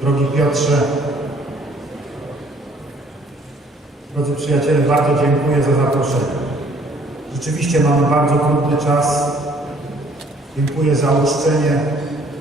Drogi Piotrze, drodzy przyjaciele, bardzo dziękuję za zaproszenie. Rzeczywiście mamy bardzo trudny czas. Dziękuję za uczczenie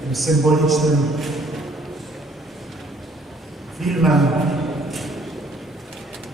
tym symbolicznym filmem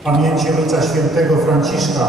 pamięci Ojca Świętego Franciszka.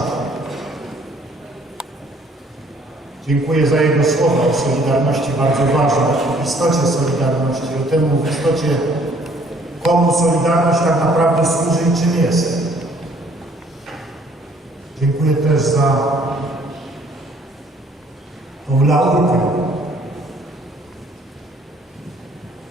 Dziękuję za jego słowa o Solidarności, bardzo ważne, o istocie Solidarności, o temu w istocie, komu Solidarność tak naprawdę służy i czym jest. Dziękuję też za tą laurkę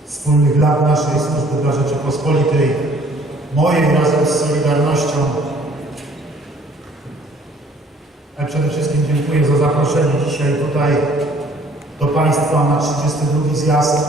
wspólnych lat naszej służby dla Rzeczypospolitej, mojej razem z Solidarnością. Ale przede wszystkim dziękuję za zaproszenie dzisiaj tutaj do Państwa na 32 zjazd,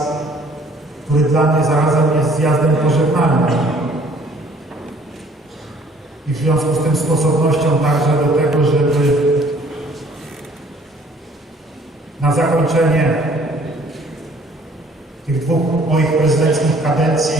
który dla mnie zarazem jest zjazdem pożegnalnym. I w związku z tym sposobnością także do tego, żeby na zakończenie tych dwóch moich prezydenckich kadencji,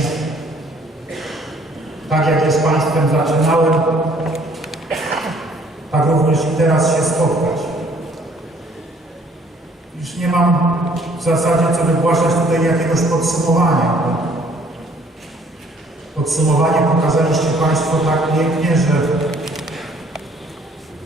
tak jak je Państwem zaczynałem, tak również i teraz się spotkać. Już nie mam w zasadzie co wygłaszać tutaj jakiegoś podsumowania. Podsumowanie pokazaliście Państwo tak pięknie, że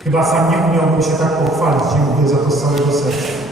chyba sam nie umiałbym się tak pochwalić. Dziękuję za to z całego serca.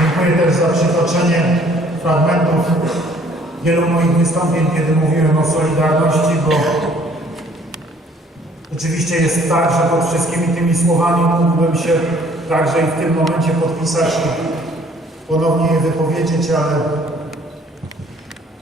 Dziękuję też za przytoczenie fragmentów wielu moich wystąpień, kiedy mówiłem o Solidarności, bo oczywiście jest tak, że pod wszystkimi tymi słowami mógłbym się także i w tym momencie podpisać i ponownie je wypowiedzieć, ale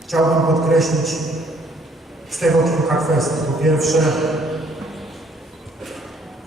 chciałbym podkreślić z tego kilka kwestii. Po pierwsze,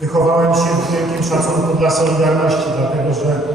wychowałem się w wielkim szacunku dla Solidarności, dlatego że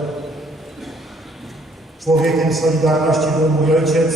Człowiekiem Solidarności był mój ojciec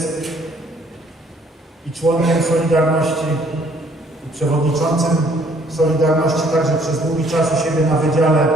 i członkiem Solidarności i przewodniczącym Solidarności także przez długi czas u siebie na wydziale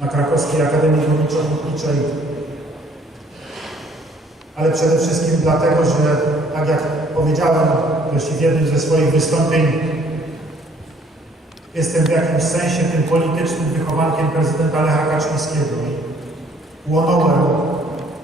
na Krakowskiej Akademii Górniczo-Hutniczej. Ale przede wszystkim dlatego, że tak jak powiedziałem też w jednym ze swoich wystąpień, jestem w jakimś sensie tym politycznym wychowankiem prezydenta Lecha Kaczyńskiego. I Płonąłem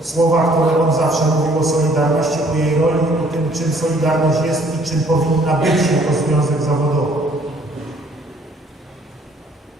słowa, które on zawsze mówił o Solidarności, o jej roli, o tym, czym Solidarność jest i czym powinna być jako związek zawodowy.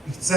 I chcę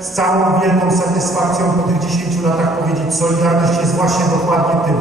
z całą wielką satysfakcją po tych 10 latach powiedzieć, Solidarność jest właśnie dokładnie tym.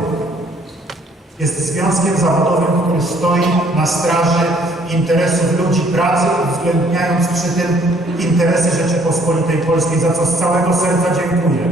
Jest związkiem zawodowym, który stoi na straży interesów ludzi pracy, uwzględniając przy tym interesy Rzeczypospolitej Polskiej, za co z całego serca dziękuję.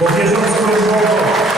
Bo wierząc głęboko,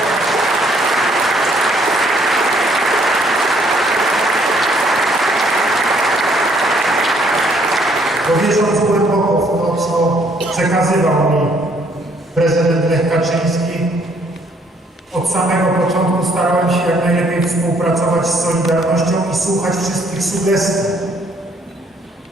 bo wierząc głęboko w to, co przekazywał mi prezydent Lech Kaczyński, od samego początku starałem się jak najlepiej współpracować z Solidarnością i słuchać wszystkich sugestii,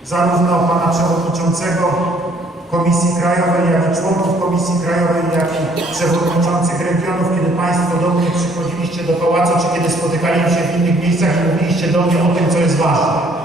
zarówno pana przewodniczącego Komisji Krajowej, jak i członków Komisji Krajowej, jak i przewodniczących regionów, kiedy Państwo do mnie przychodziliście do pałacu, czy kiedy spotykaliśmy się w innych miejscach i mówiliście do mnie o tym, co jest ważne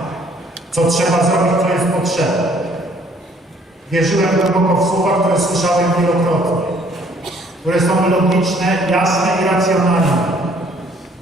co trzeba zrobić, co jest potrzebne. Wierzyłem głęboko w słowa, które słyszałem wielokrotnie, które są logiczne, jasne i racjonalne,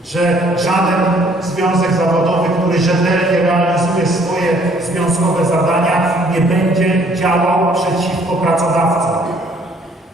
że żaden związek zawodowy, który rzetelnie realizuje swoje związkowe zadania, nie będzie działał przeciwko pracodawcom,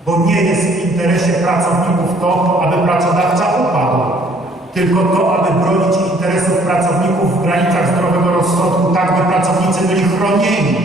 bo nie jest w interesie pracowników to, aby pracodawca upadł, tylko to, aby bronić interesów pracowników w granicach zdrowego rozsądku, tak by pracownicy byli chronieni,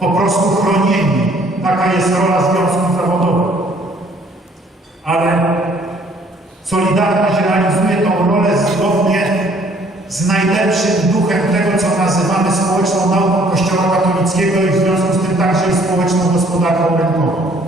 po prostu chronieni. Taka jest rola związków zawodowych. Ale Solidarność realizuje tą rolę zgodnie z najlepszym duchem tego, co nazywamy społeczną nauką Kościoła katolickiego i w związku z tym także i społeczną gospodarką rynkową.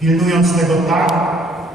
Pilnując tego tak,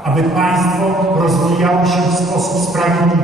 aby państwo rozwijało się w sposób sprawiedliwy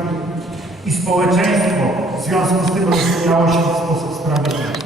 i społeczeństwo w związku z tym rozumiało się w sposób sprawiedliwy.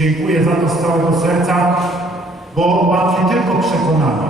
Dziękuję za to z całego serca, bo mam nie tylko przekonanie,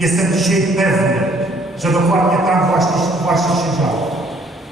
jestem dzisiaj pewny, że dokładnie tak właśnie, właśnie się działo.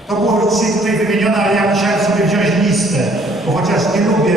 To było już dzisiaj tutaj wymienione, ale ja musiałem sobie wziąć listę, bo chociaż nie lubię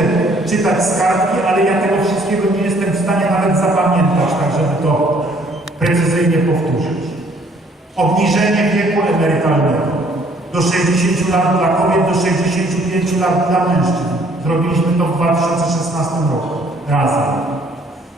czytać z kartki, ale ja tego wszystkiego nie jestem w stanie nawet zapamiętać, tak żeby to precyzyjnie powtórzyć. Obniżenie wieku emerytalnego do 60 lat dla kobiet, do 65 lat dla mężczyzn. Zrobiliśmy to w 2016 roku razem.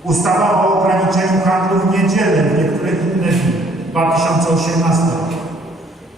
Ustawa o ograniczeniu handlu w niedzielę w niektóre inne dni 2018 rok.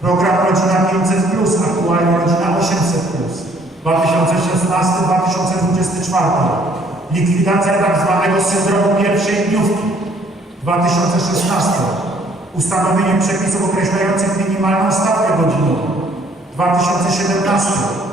Program Rodzina 500, aktualnie Rodzina 800, 2016-2024 rok. Likwidacja tak zwanego syndromu pierwszej dniówki 2016 rok. Ustanowienie przepisów określających minimalną stawkę godzinową 2017 rok.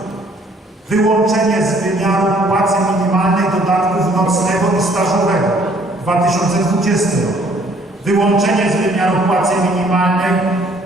Wyłączenie z wymiaru płacy minimalnej dodatków nocnego i stażowego 2020 rok. Wyłączenie z wymiaru płacy minimalnej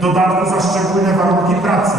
dodatku za szczególne warunki pracy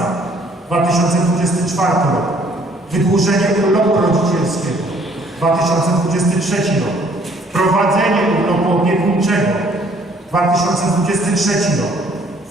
2024 rok. Wydłużenie urlopu rodzicielskiego 2023 rok. Wprowadzenie urlopu opiekuńczego 2023 rok.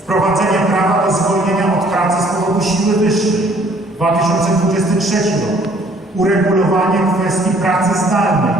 Wprowadzenie prawa do zwolnienia od pracy z powodu siły wyższej 2023 rok. Uregulowanie kwestii pracy zdalnej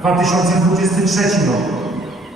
2023 rok.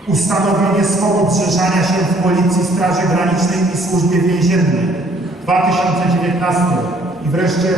Ustanowienie swobód zrzeszania się w Policji, Straży Granicznej i Służbie Więziennej 2019 rok. I wreszcie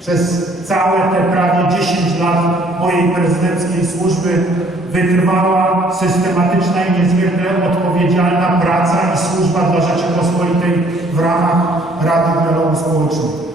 przez całe te prawie 10 lat mojej prezydenckiej służby wytrwała, systematyczna i niezwykle odpowiedzialna praca i służba dla Rzeczypospolitej w ramach Rady Dialogu Społecznego.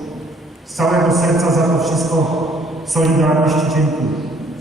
Z całego serca za to wszystko Solidarności dziękuję.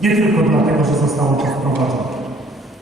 Nie tylko dlatego, że zostało to wprowadzone,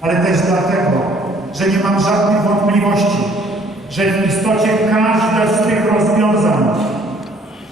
ale też dlatego, że nie mam żadnych wątpliwości, że w istocie każde z tych rozwiązań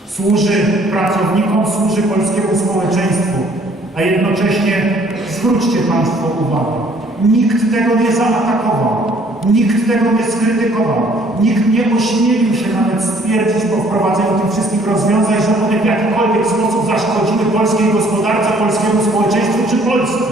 służy pracownikom, służy polskiemu społeczeństwu, a jednocześnie zwróćcie Państwo uwagę, nikt tego nie zaatakował, nikt tego nie skrytykował, nikt nie ośmielił się nawet stwierdzić po wprowadzeniu tych wszystkich rozwiązań, że one w jakikolwiek sposób zaszkodziły polskiej gospodarce, polskiemu społeczeństwu czy Polsce.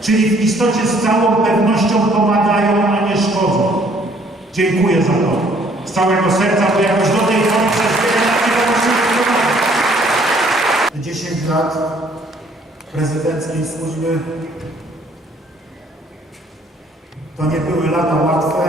Czyli w istocie z całą pewnością pomagają, a nie szkodzą. Dziękuję za to. Z całego serca, bo jakoś do tej pory przez wiele lat nie było funkcjonować. 10 lat prezydenckiej służby to nie były lata łatwe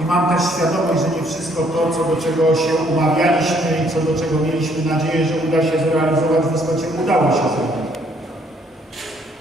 i mam też świadomość, że nie wszystko to, co do czego się umawialiśmy i co do czego mieliśmy nadzieję, że uda się zrealizować, w istocie udało się zrobić.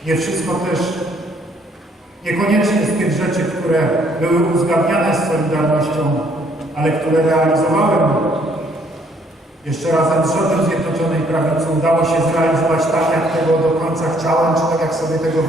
Nie wszystko też Niekoniecznie z tych rzeczy, które były uzgadniane z Solidarnością, ale które realizowałem jeszcze razem z rządem Zjednoczonej Prawicy, udało się zrealizować tak, jak tego do końca chciałem, czy tak, jak sobie tego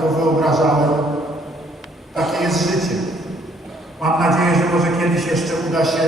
to wyobrażałem. Takie jest życie. Mam nadzieję, że może kiedyś jeszcze uda się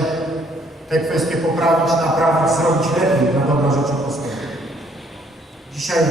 te kwestie poprawić, naprawić, zrobić lepiej dla dobra Rzeczypospolitej. Dzisiaj,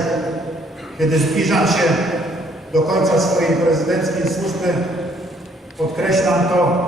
kiedy zbliżam się do końca swojej prezydenckiej służby, podkreślam to,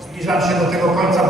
zbliżam się do tego końca.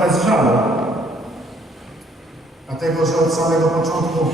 Dlatego, że od samego początku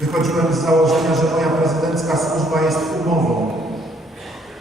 wychodziłem z założenia, że moja prezydencka służba jest umową.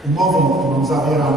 Umową, którą zawieram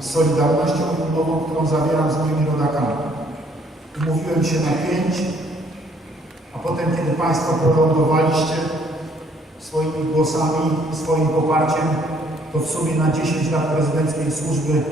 z Solidarnością, umową, którą zawieram z moimi rodakami. Umówiłem się na pięć, a potem, kiedy Państwo prolongowaliście, swoimi głosami, swoim poparciem, to w sumie na 10 lat prezydenckiej służby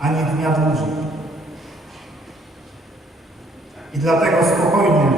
ani dnia dłużej. I dlatego spokojnie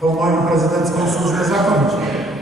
tą moją prezydencką służbę zakończę.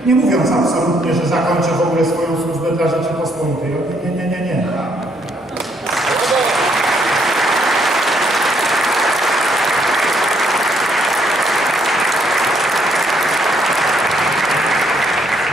Nie mówiąc absolutnie, że zakończę w ogóle swoją służbę dla Rzeczypospolitej. Nie, nie, nie, nie. nie.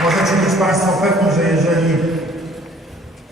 Możecie być Państwo pewni, że jeżeli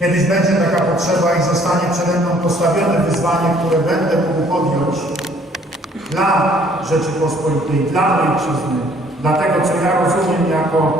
kiedyś będzie taka potrzeba i zostanie przede mną postawione wyzwanie, które będę mógł podjąć dla Rzeczypospolitej, dla Ojczyzny, dla tego, co ja rozumiem jako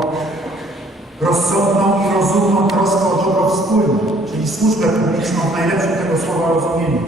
rozsądną i rozumną troskę o dobro wspólne, czyli służbę publiczną w najlepszym tego słowa rozumieniu,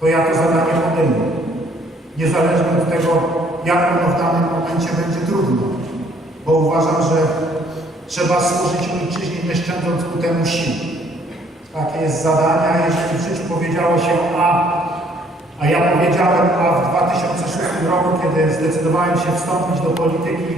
to ja to zadanie podejmę. Niezależnie od tego, jak ono w danym momencie będzie trudno. Bo uważam, że trzeba służyć ojczyźnie, nie szczędząc ku temu sił. Takie jest zadanie, a jeżeli w życiu powiedziało się A, a ja powiedziałem A w 2006 roku, kiedy zdecydowałem się wstąpić do polityki,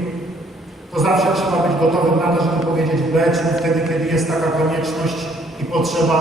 to zawsze trzeba być gotowym na to, żeby powiedzieć B, czyli wtedy, kiedy jest taka konieczność i potrzeba,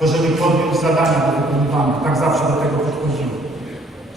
to żeby podjąć zadania do wykonywania. Tak zawsze do tego podchodziłem.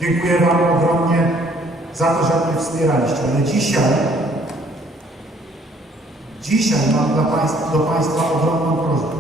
Dziękuję Wam ogromnie za to, że mnie wspieraliście. Ale dzisiaj, dzisiaj mam dla państwa, do Państwa ogromną prośbę.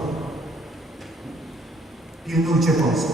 Pilnujcie Polski.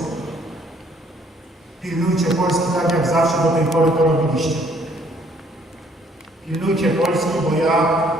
Pilnujcie Polski tak, jak zawsze do tej pory to robiliście. Pilnujcie Polski, bo ja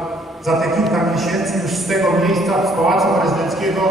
za te kilka miesięcy już z tego miejsca, z Pałacu Prezydenckiego,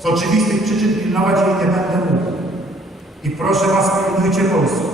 z oczywistych przyczyn pilnować jej nie będę mógł. I proszę Was, pilnujcie Polski.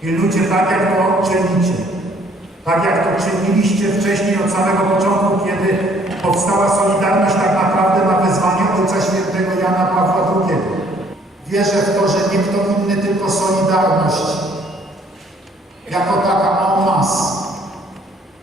Pilnujcie tak, jak to czynicie. Tak, jak to czyniliście wcześniej od samego początku, kiedy powstała Solidarność tak naprawdę na wezwanie Ojca Świętego Jana Pawła II. Wierzę w to, że nie kto inny, tylko Solidarność jako taka en masse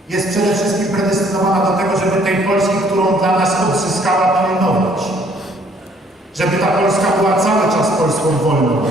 jest przede wszystkim predestynowana do tego, żeby tej Polski, którą dla nas odzyskała, pilnować. Żeby ta Polska była cały czas Polską wolną.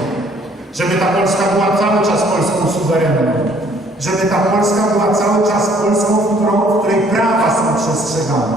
Żeby ta Polska była cały czas Polską suwerenną. Żeby ta Polska była cały czas Polską, w, w której prawa są przestrzegane.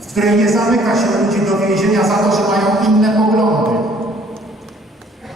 W której nie zamyka się ludzi do więzienia za to, że mają inne poglądy.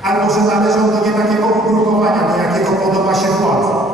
Albo że należą do nie takiego ugrupowania, do jakiego podoba się władza.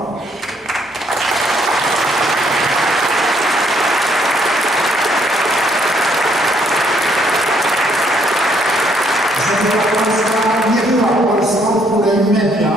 żeby ta Polska nie była Polską, w której media,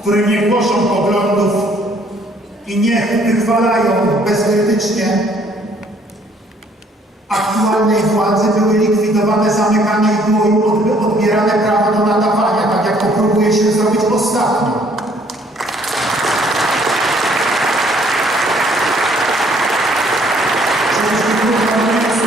które nie głoszą poglądów i nie wychwalają bezkrytycznie aktualnej władzy, były likwidowane, zamykane i było im odbierane prawo do nadawania, tak jak to próbuje się zrobić ostatnio.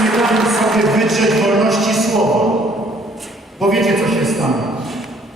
Nie dali sobie wydrzeć wolności słowa. Bo co się stanie.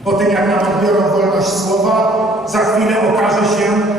Po tym, jak nam odbiorą wolność słowa, za chwilę okaże się,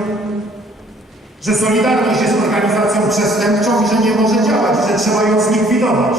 że Solidarność jest organizacją przestępczą i że nie może działać, że trzeba ją zlikwidować.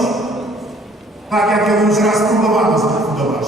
Tak jak ją już raz próbowano zlikwidować.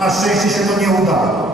Na szczęście się to nie udało.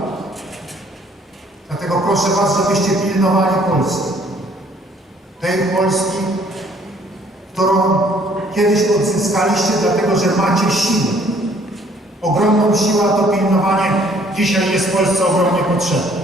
Dlatego proszę Was, żebyście pilnowali Polski. Tej Polski, którą kiedyś odzyskaliście, dlatego że macie siłę. Ogromną siłę, a to pilnowanie dzisiaj jest Polsce ogromnie potrzebne.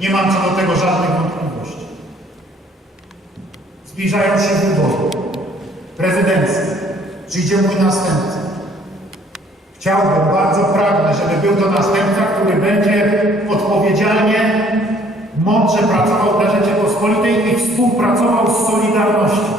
Nie mam co do tego żadnych wątpliwości. Zbliżają się wybory prezydenckie. Przyjdzie mój następca. Chciałbym, bardzo pragnę, żeby był to następca, który będzie odpowiedzialnie, mądrze pracował dla Rzeczypospolitej i współpracował z Solidarnością.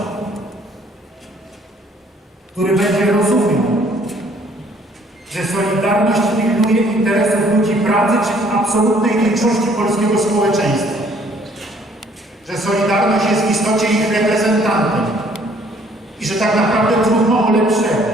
Który będzie rozumiał, że Solidarność pilnuje interesów ludzi pracy, czyli absolutnej większości polskiego społeczeństwa. Solidarność jest w istocie ich reprezentantem i że tak naprawdę trudno o lepszego.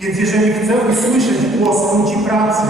Więc jeżeli chce usłyszeć głos ludzi pracy,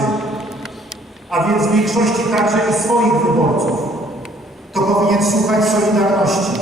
a więc większości także i swoich wyborców, to powinien słuchać Solidarności,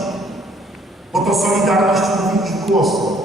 bo to Solidarność mówi ich głosem.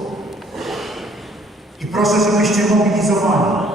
I proszę, żebyście mobilizowali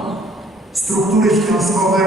struktury związkowe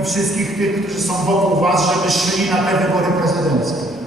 i wszystkich tych, którzy są wokół Was, żeby szli na te wybory prezydenckie.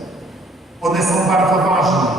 One są bardzo ważne.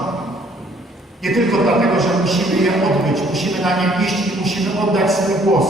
Nie tylko dlatego, że musimy je odbyć, musimy na nie iść i musimy oddać swój głos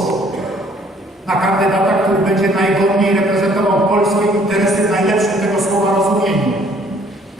na kandydata, który będzie najgodniej reprezentował polskie interesy w najlepszym tego słowa rozumieniu.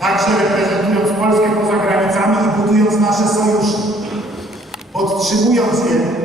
Także reprezentując Polskę poza granicami i budując nasze sojusze podtrzymując je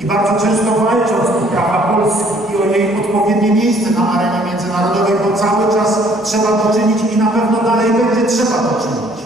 i bardzo często walcząc o prawa Polski i o jej odpowiednie miejsce na arenie międzynarodowej, bo cały czas trzeba to czynić i na pewno dalej będzie trzeba to czynić.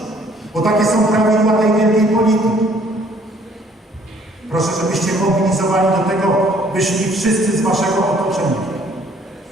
Bo takie są prawidła tej wielkiej polityki. Proszę, żebyście mobilizowali do tego, by szli wszyscy z waszego otoczenia.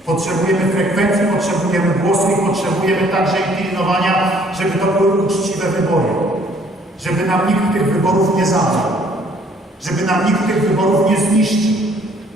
Potrzebujemy frekwencji, potrzebujemy głosu i potrzebujemy także i pilnowania, żeby to były uczciwe wybory. Żeby nam nikt tych wyborów nie zabrał żeby nam nikt tych wyborów nie zniszczył.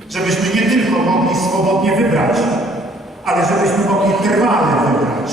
Żebyśmy nie tylko ale żebyśmy mogli trwale wybrać.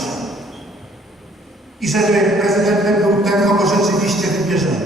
I żeby prezydentem był ten, kogo rzeczywiście wybierzemy.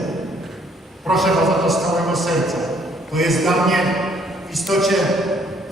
Proszę Was o to z całego serca. To jest dla mnie w istocie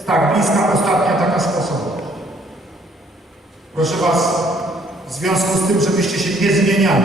tak bliska ostatnia taka sposoba. Proszę Was w związku z tym, żebyście się nie zmieniali,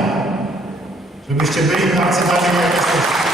żebyście byli tacy tacy jak jesteście.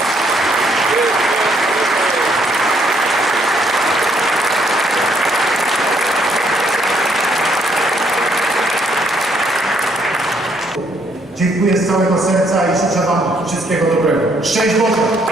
Dziękuję z całego serca i życzę Wam wszystkiego dobrego. Szczęść Boże!